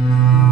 Mm-hmm.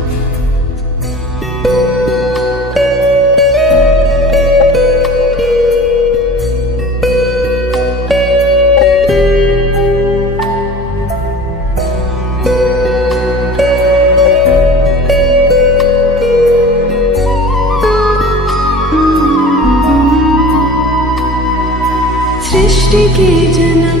ष्टिके जन्म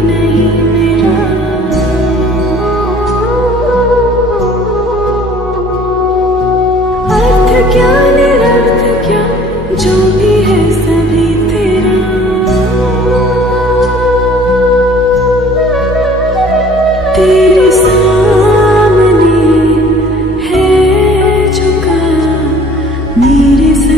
终。